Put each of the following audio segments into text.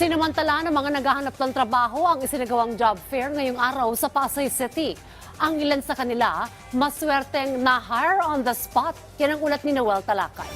Sinamantala ng mga naghahanap ng trabaho ang isinagawang job fair ngayong araw sa Pasay City. Ang ilan sa kanila, maswerteng na-hire on the spot. Yan ang ulat ni Noel Talakay.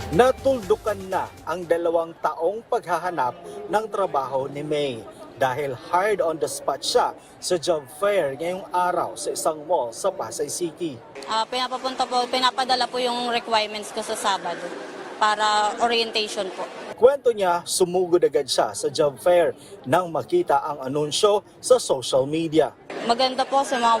Natuldukan na ang dalawang taong paghahanap ng trabaho ni May dahil hard on the spot siya sa job fair ngayong araw sa isang mall sa Pasay City. Ah, pinapapunta po, pinapadala po yung requirements ko sa Sabado para orientation po. Kwento niya, sumugod agad siya sa job fair nang makita ang anunsyo sa social media. Maganda po sa mga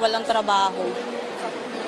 walang trabaho.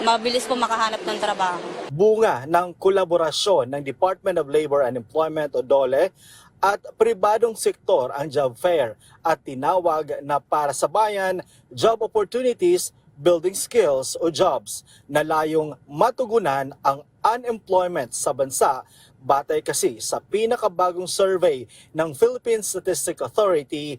Mabilis po makahanap ng trabaho. Bunga ng kolaborasyon ng Department of Labor and Employment o DOLE at pribadong sektor ang job fair at tinawag na para sa bayan job opportunities building skills o jobs na layong matugunan ang unemployment sa bansa batay kasi sa pinakabagong survey ng Philippine Statistic Authority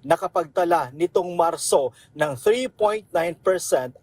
nakapagtala nitong Marso ng 3.9%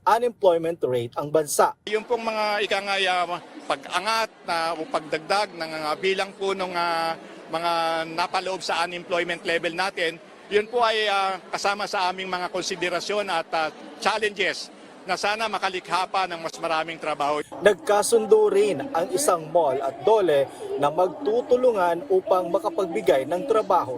unemployment rate ang bansa. Yung pong mga ikangaya pag-angat na o pagdagdag ng uh, bilang po ng uh, mga napaloob sa unemployment level natin, yun po ay uh, kasama sa aming mga konsiderasyon at uh, challenges na sana makalikha pa ng mas maraming trabaho. Nagkasundo rin ang isang mall at dole na magtutulungan upang makapagbigay ng trabaho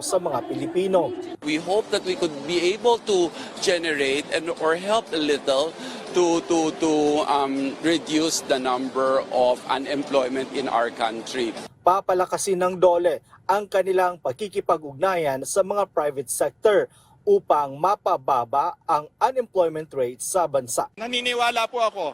sa mga Pilipino. We hope that we could be able to generate and or help a little to to to um, reduce the number of unemployment in our country. Papalakasin ng dole ang kanilang pakikipag-ugnayan sa mga private sector upang mapababa ang unemployment rate sa bansa. Naniniwala po ako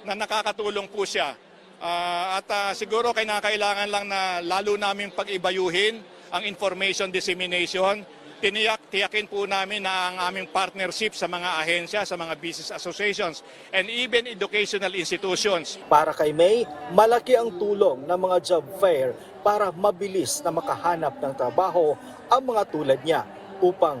na nakakatulong po siya. Ah, at ah, siguro kailangan lang na lalo namin pag-ibayuhin ang information dissemination. Tiniyak, tiyakin po namin na ang aming partnership sa mga ahensya, sa mga business associations, and even educational institutions Para kay May, malaki ang tulong ng mga job fair para mabilis na makahanap ng trabaho ang mga tulad niya upang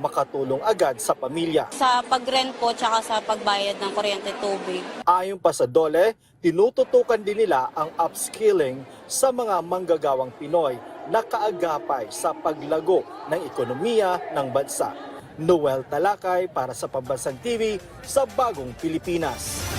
makatulong agad sa pamilya. Sa pag-rent po tsaka sa pagbayad ng kuryente tubig. Ayon pa sa DOLE, tinututukan din nila ang upskilling sa mga manggagawang Pinoy na kaagapay sa paglago ng ekonomiya ng bansa. Noel Talakay para sa Pambansang TV sa Bagong Pilipinas.